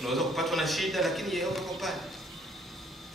unaweza kupatwa na shida, lakini Yehova yuko pale.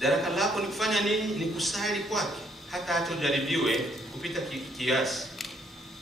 Daraka lako ni kufanya nini? Ni kusali kwake, hata hata ujaribiwe kupita kiasi.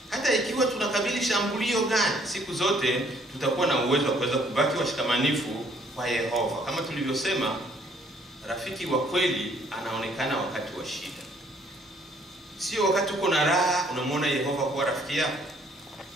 Hata ikiwa tunakabili shambulio gani, siku zote tutakuwa na uwezo wa kuweza kubaki washikamanifu kwa Yehova. Kama tulivyosema, rafiki wa kweli anaonekana wakati wa shida, sio wakati uko na raha unamwona Yehova kuwa rafiki yako.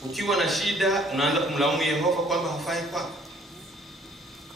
Ukiwa na shida unaanza kumlaumu Yehova kwamba hafai kwako.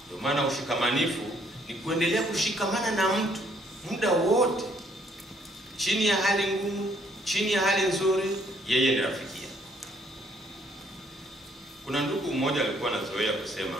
Ndio maana ushikamanifu ni kuendelea kushikamana na mtu muda wote, chini ya hali ngumu, chini ya hali nzuri, yeye ni rafiki yako. Kuna ndugu mmoja alikuwa anazoea kusema,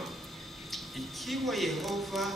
ikiwa Yehova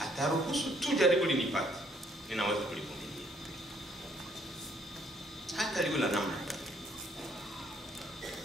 ataruhusu tu jaribu linipate, ninaweza kulivumilia hata liwe la namna.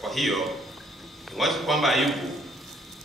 Kwa hiyo ni wazi kwamba Ayubu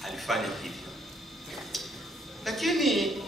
alifanya hivyo, lakini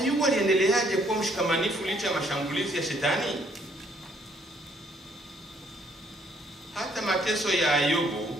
Ayubu aliendeleaje kuwa mshikamanifu licha ya mashambulizi ya shetani? Hata mateso ya Ayubu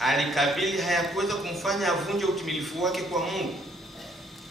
alikabili hayakuweza kumfanya avunje utimilifu wake kwa Mungu.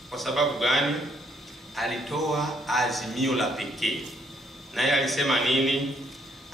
Kwa sababu gani? Alitoa azimio la pekee. Naye alisema nini?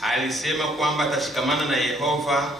Alisema kwamba atashikamana na Yehova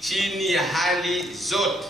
chini ya hali zote,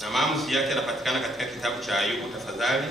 na maamuzi yake yanapatikana katika kitabu cha Ayubu. Tafadhali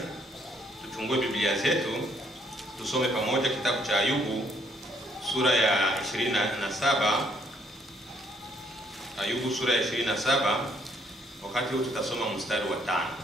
tuchungue Biblia zetu tusome pamoja kitabu cha Ayubu sura ya 27. Ayubu sura ya 27, wakati huu tutasoma mstari wa tano.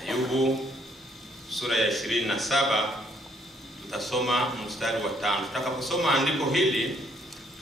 Ayubu sura ya 27 tutasoma mstari wa tano. Tutakaposoma andiko hili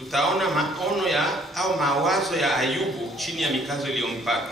tutaona maono ya au mawazo ya Ayubu chini ya mikazo iliyompata.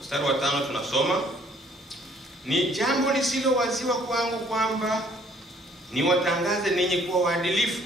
Mstari wa tano tunasoma, ni jambo lisilowaziwa kwangu kwamba niwatangaze ninyi kuwa waadilifu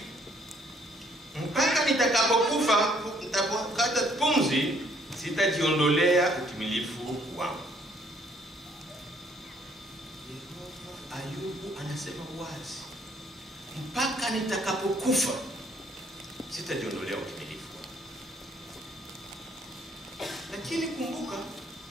mpaka nitakapokufa, nitapokata pumzi, sitajiondolea utimilifu wangu. Ayubu anasema wazi, mpaka nitakapokufa sitajiondolea utimilifu. Lakini kumbuka,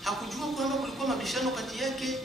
hakujua kwamba kulikuwa mabishano kati yake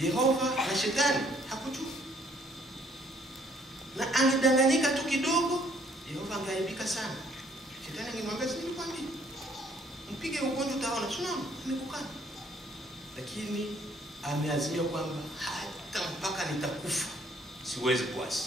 Yehova na Shetani, hakujua na angedanganyika tu kidogo, Yehova angeaibika sana. Shetani angemwambia si mpige ugonjwa utaona, sunamu amekukana. Lakini ameazimia kwamba hata mpaka nitakufa siwezi kuasi.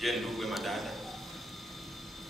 Je, ndugu wema madada,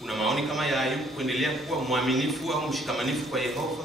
kuna maoni kama ya Ayubu kuendelea kuwa mwaminifu au mshikamanifu kwa Yehova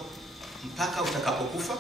mpaka utakapokufa?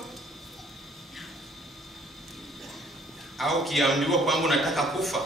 Au ukiambiwa kwamba unataka kufa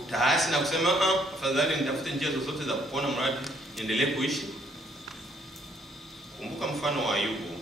utaasi na kusema ah, afadhali nitafute njia zozote za kupona mradi niendelee kuishi? Kumbuka mfano wa Ayubu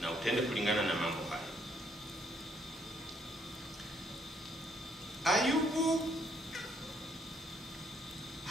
na utende kulingana na mambo haya. Ayubu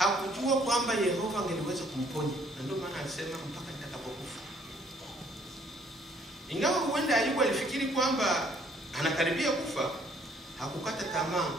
hakujua kwamba Yehova angeliweza kumponya, na ndio maana alisema mpaka nitakapokufa. Ingawa huenda Ayubu alifikiri kwamba anakaribia kufa, hakukata tamaa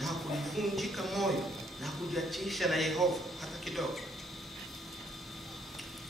na hakuvunjika moyo na hakujiachisha na Yehova hata kidogo.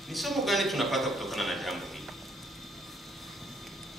Ni somo gani tunapata kutokana na jambo hili?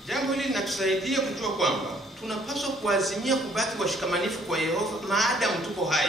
Jambo hili linatusaidia kujua kwamba tunapaswa kuazimia kubaki washikamanifu kwa Yehova maadamu tuko hai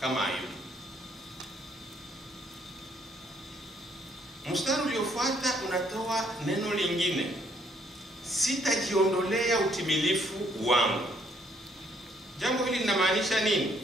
kama Ayubu. Mstari uliofuata unatoa neno lingine, sitajiondolea utimilifu wangu. Jambo hili linamaanisha nini?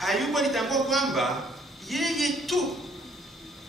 Ayubu alitambua kwamba yeye tu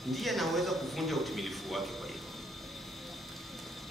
ndiye anaweza kuvunja utimilifu wake kwa hiyo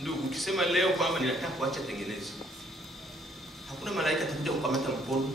Ndugu, ukisema leo kwamba ninataka kuacha tengenezo, hakuna malaika atakuja kukamata mkono,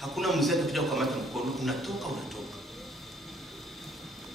hakuna mzee atakuja kukamata mkono, unatoka unatoka,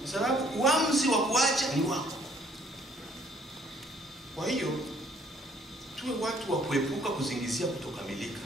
kwa sababu uamuzi wa kuacha ni wako. Kwa hiyo tuwe watu wa kuepuka kuzingizia kutokamilika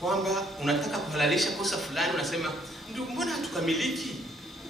kwamba unataka kuhalalisha kosa fulani, unasema ndio, mbona hatukamiliki?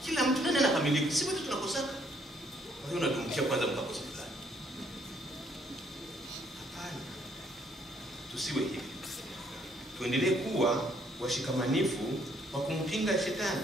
Kila mtu nani anakamiliki? Si wote tunakosaka. Kwa hiyo unadumkia kwanza mkakosa fulani. Hapana, tusiwe hivi, tuendelee kuwa washikamanifu wa kumpinga shetani,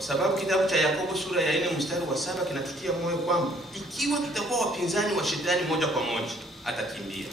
kwa sababu kitabu cha Yakobo sura ya 4 mstari wa saba kinatutia moyo kwamba ikiwa tutakuwa wapinzani wa shetani moja kwa moja, atakimbia.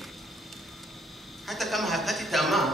Hata kama hakati tamaa,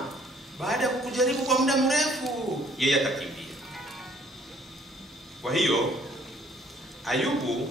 baada ya kukujaribu kwa muda mrefu, yeye atakimbia. Kwa hiyo Ayubu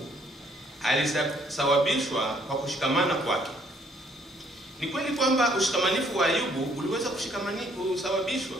alisawabishwa kwa kushikamana kwake. Ni kweli kwamba ushikamanifu wa Ayubu uliweza kusawabishwa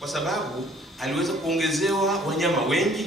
kwa sababu aliweza kuongezewa wanyama wengi,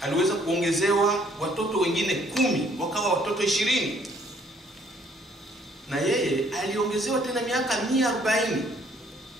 aliweza kuongezewa watoto wengine kumi, wakawa watoto ishirini, na yeye aliongezewa tena miaka mia arobaini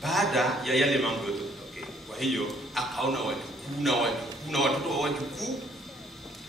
baada ya yale mambo yote kutokea. Kwa hiyo akaona wajukuu na wajukuu na watoto wa wajukuu,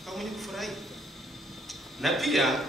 kama mwenye kufurahi. Na pia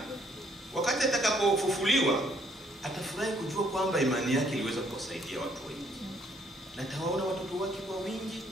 wakati atakapofufuliwa atafurahi kujua kwamba imani yake iliweza kuwasaidia watu wengi na tawaona watoto wake kwa wingi,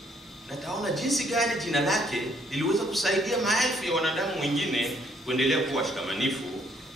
na taona jinsi gani jina lake liliweza kusaidia maelfu ya wanadamu wengine kuendelea kuwa washikamanifu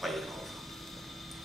kwa Yehova.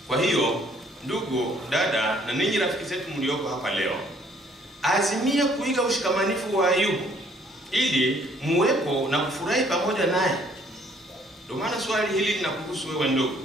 Kwa hiyo, ndugu dada, na ninyi rafiki zetu mlioko hapa leo, azimia kuiga ushikamanifu wa Ayubu ili muwepo na kufurahi pamoja naye. Ndio maana swali hili linakuhusu wewe ndugu.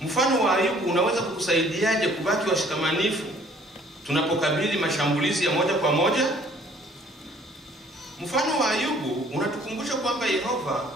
Mfano wa Ayubu unaweza kukusaidiaje kubaki washikamanifu tunapokabili mashambulizi ya moja kwa moja? Mfano wa Ayubu unatukumbusha kwamba Yehova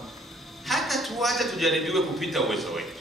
hata tuacha tujaribiwe kupita uwezo wetu.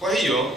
Kwa hiyo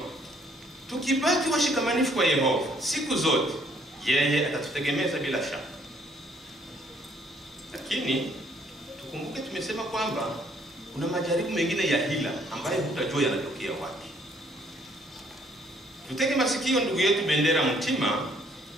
tukibaki washikamanifu kwa Yehova siku zote, yeye atatutegemeza bila shaka. Lakini tukumbuke, tumesema kwamba kuna majaribu mengine ya hila ambayo hutajua yanatokea wapi. Tutege masikio ndugu yetu Bendera Mtima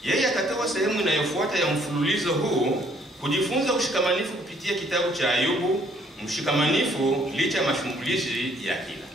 yeye atatoa sehemu inayofuata ya mfululizo huu kujifunza ushikamanifu kupitia kitabu cha Ayubu, mshikamanifu licha ya mashambulizi ya kila.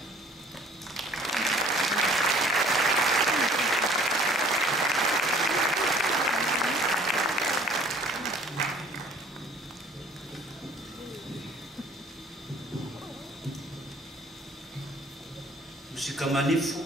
Mshikamanifu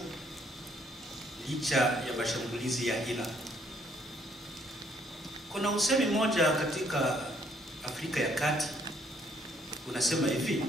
licha ya mashambulizi ya hila. Kuna usemi mmoja katika Afrika ya Kati unasema hivi,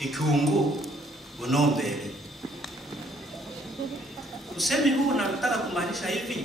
ikiungu unombele. Usemi huu unataka kumaanisha hivi,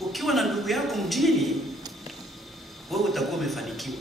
ukiwa na ndugu yako mjini, wewe utakuwa umefanikiwa,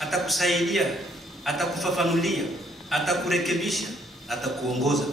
atakusaidia, atakufafanulia, atakurekebisha, atakuongoza,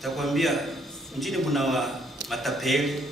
atakwambia mjini kuna matapeli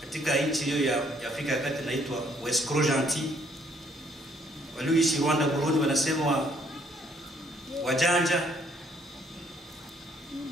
katika nchi hiyo ya, Afrika ya Kati inaitwa West Crojanti. Walioishi Rwanda, Burundi wanasema wa, wajanja.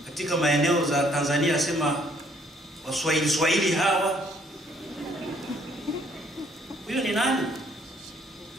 Katika maeneo za Tanzania asema waswahili swahili hawa. Huyo ni nani?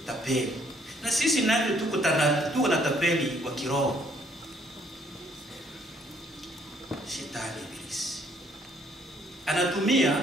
Tapeli. Na sisi navyo tuko na tapeli wa kiroho, shetani anatumia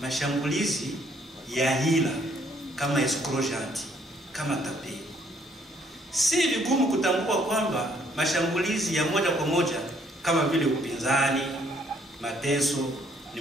mashambulizi ya hila kama escrojanti, kama tapeli. Si vigumu kutambua kwamba mashambulizi ya moja kwa moja kama vile upinzani, mateso ni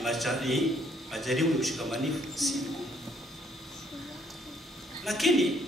majaribu ya ushikamanifu, si vigumu, lakini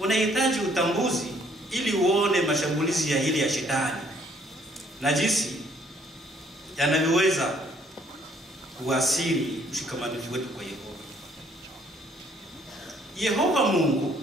unahitaji utambuzi ili uone mashambulizi ya hili ya shetani na jinsi yanavyoweza kuasiri ushikamanifu wetu kwa Yehova. Yehova Mungu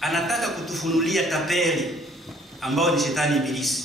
anataka kutufunulia tapeli ambao ni shetani ibilisi.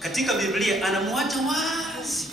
Katika Biblia anamwacha wazi,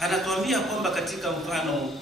anatuambia kwamba katika mfano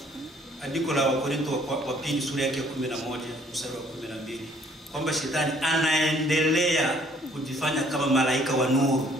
andiko la wakorinto wa, wa pili sura yake ya 11 mstari wa 12 kwamba shetani anaendelea kujifanya kama malaika wa nuru.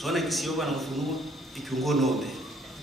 Tunaona kisi Yehova anamfunua ikiungo nobe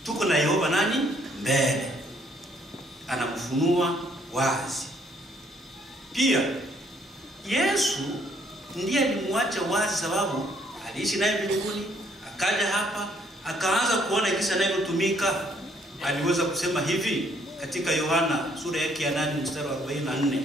Tuko na Yehova nani? Mbele. Anamfunua wazi. Pia Yesu ndiye alimwacha wazi sababu aliishi naye mbinguni, akaja hapa, akaanza kuona kisa anavyotumika. Aliweza kusema hivi katika Yohana sura yake ya 8 mstari wa 44.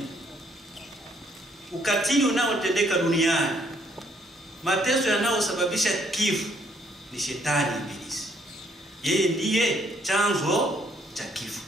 Ukatili unaotendeka duniani, mateso yanayosababisha kifo ni shetani ibilisi. yeye ndiye chanzo cha kifo.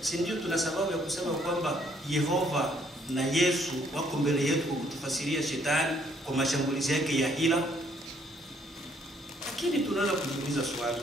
Si ndio? Tuna sababu ya kusema kwamba Yehova na Yesu wako mbele yetu kwa kutufasiria shetani kwa mashambulizi yake ya hila. Lakini tunaanza kujiuliza swali,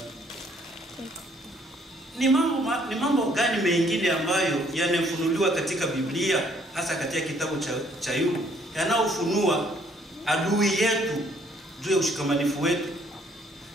ni mambo ni mambo gani mengine ambayo yanafunuliwa katika Biblia hasa katika kitabu cha, cha Ayubu yanayofunua adui yetu juu ya ushikamanifu wetu,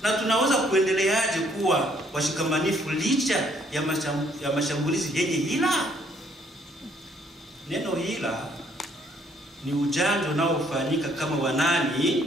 na tunaweza kuendeleaje kuwa washikamanifu licha ya, masham, ya mashambulizi yenye hila? Neno hila ni ujanja unaofanyika kama wanani.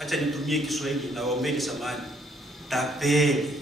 Acha nitumie Kiswahili na waombeni samani, tapeli,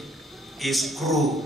escrow.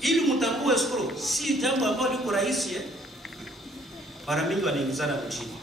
Ili mtambue escrow si jambo ambalo liko rahisi eh? Mara mingi wanaingizana mjini.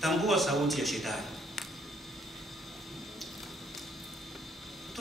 Tambua sauti ya shetani.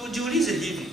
Tujiulize hivi,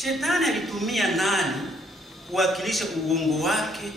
shetani alitumia nani kuwakilisha uongo wake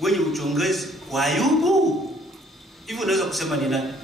wenye uchongezi kwa Ayubu? Hivyo unaweza kusema ni nani?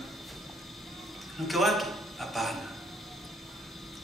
Mke wake? Hapana,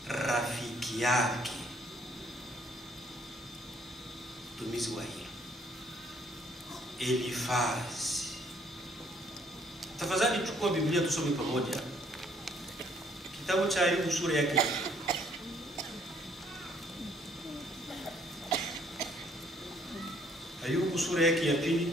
rafiki yake, mtumizi wa hilo Elifazi. Tafadhali chukua Biblia tusome pamoja, kitabu cha Ayubu sura yake Ayubu sura yake ya pili.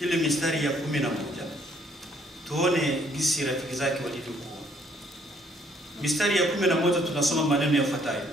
Ile mistari ya kumi na moja. Tuone gisi rafiki zake walivyokuwa. Mistari ya kumi na moja tunasoma maneno yafuatayo: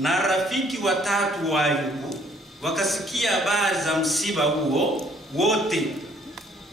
na rafiki watatu wa Ayubu wakasikia habari za msiba huo wote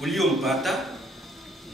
uliompata,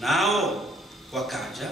nao wakaja.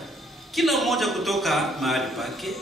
Kila mmoja kutoka mahali pake,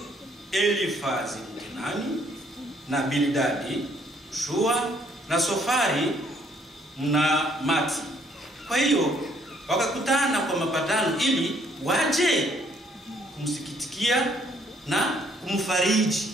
Elifazi Mtenani na Bildadi Shua na Sofari na Mati. Kwa hiyo wakakutana kwa mapatano ili waje kumsikitikia na kumfariji.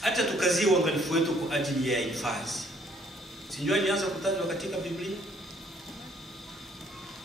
Hata tukazie uangalifu wetu kwa ajili ya Elifazi. Sinjua alianza kutajwa katika Biblia.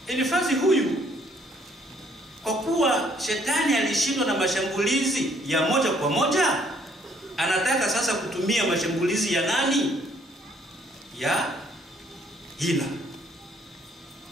Elifazi huyu kwa kuwa shetani alishindwa na mashambulizi ya moja kwa moja, anataka sasa kutumia mashambulizi ya nani? Ya hila,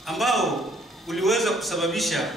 ambao uliweza kusababisha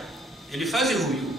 Elifazi huyu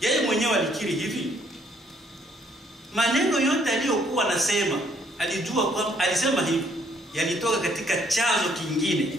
yeye mwenyewe alikiri hivi, maneno yote aliyokuwa anasema, alijua kwamba alisema hivi yalitoka katika chanzo kingine,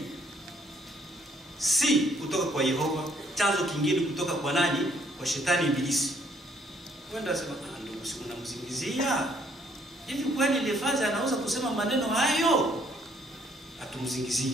si kutoka kwa Yehova, chanzo kingine kutoka kwa nani? Kwa shetani Ibilisi. Wenda sema ndugu, si unamzingizia hivi? kweli? Elifazi anaweza kusema maneno hayo? atumzingizie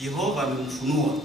Yehova amemfunua.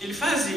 Elifazi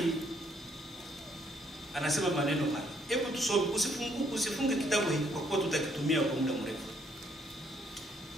anasema maneno haya. Hebu tusome, usifungu, usifunge kitabu hiki kwa kuwa tutakitumia kwa muda mrefu.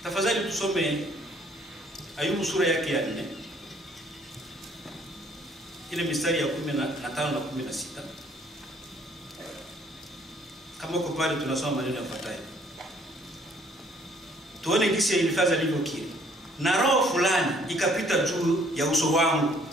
Tafadhali tusome Ayubu sura yake ya nne ile mistari ya kumi na tano na kumi na sita kama uko pale, tunasoma maneno yafuatayo. Tuone ya Elifazi alivyokiri. Na roho fulani ikapita juu ya uso wangu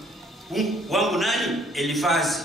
wangu nani? Elifazi.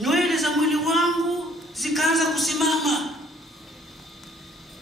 Nywele za mwili wangu zikaanza kusimama,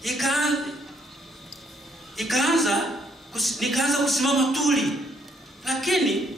ikaanza ikaanza kus, nikaanza kusimama tuli, lakini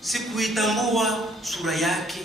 sikuitambua sura yake.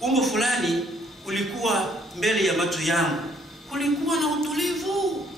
Umbo fulani ulikuwa mbele ya macho yangu, kulikuwa na utulivu,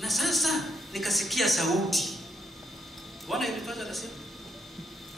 na sasa nikasikia sauti. Bwana Elifazi anasema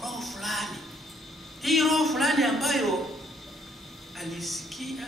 roho fulani, hii roho fulani ambayo alisikia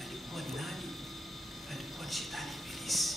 alikuwa ni nani? Alikuwa ni shetani Ibilisi.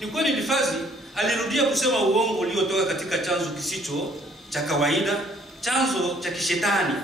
Ni kweli Elifazi alirudia kusema uongo uliotoka katika chanzo kisicho cha kawaida, chanzo cha kishetani.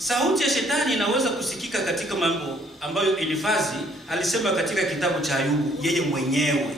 Sauti ya shetani inaweza kusikika katika mambo ambayo Elifazi alisema katika kitabu cha Ayubu yeye mwenyewe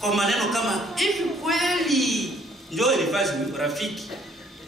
kwa maneno kama hivi kweli, ndio Elifazi rafiki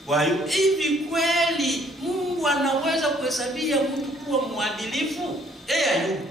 wa Ayubu. Hivi kweli Mungu anaweza kuhesabia mtu kuwa mwadilifu? Eh, Ayubu,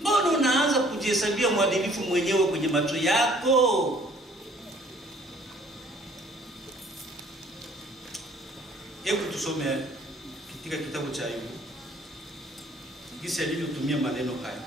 mbona unaanza kujihesabia mwadilifu mwenyewe kwenye macho yako? Hebu tusome katika kitabu cha Ayubu jinsi alivyotumia maneno haya.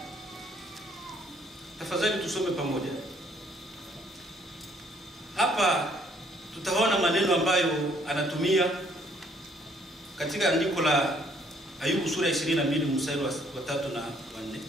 Tafadhali tusome pamoja. Hapa tutaona maneno ambayo anatumia katika andiko la Ayubu sura ya 22 mstari wa wa tatu na wa.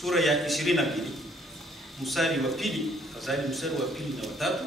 Sura ya 22 mstari wa pili, tafadhali mstari wa pili na watatu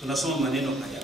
tunasoma maneno haya.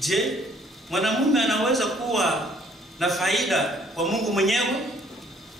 Je, mwanamume anaweza kuwa na faida kwa Mungu mwenyewe,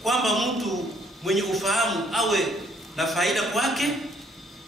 kwamba mtu mwenye ufahamu awe na faida kwake?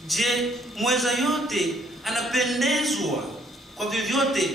Je, mweza yote anapendezwa kwa vyovyote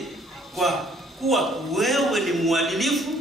kwa kuwa wewe ni mwadilifu,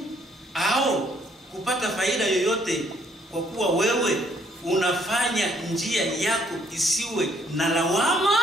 au kupata faida yoyote kwa kuwa wewe unafanya njia yako isiwe na lawama?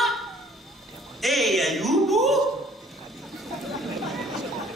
e Ayubu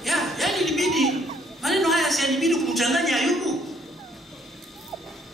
ya yani, ilibidi maneno haya sianibidi kumchanganya Ayubu.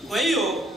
Kwa hiyo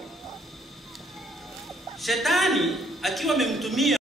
shetani akiwa amemtumia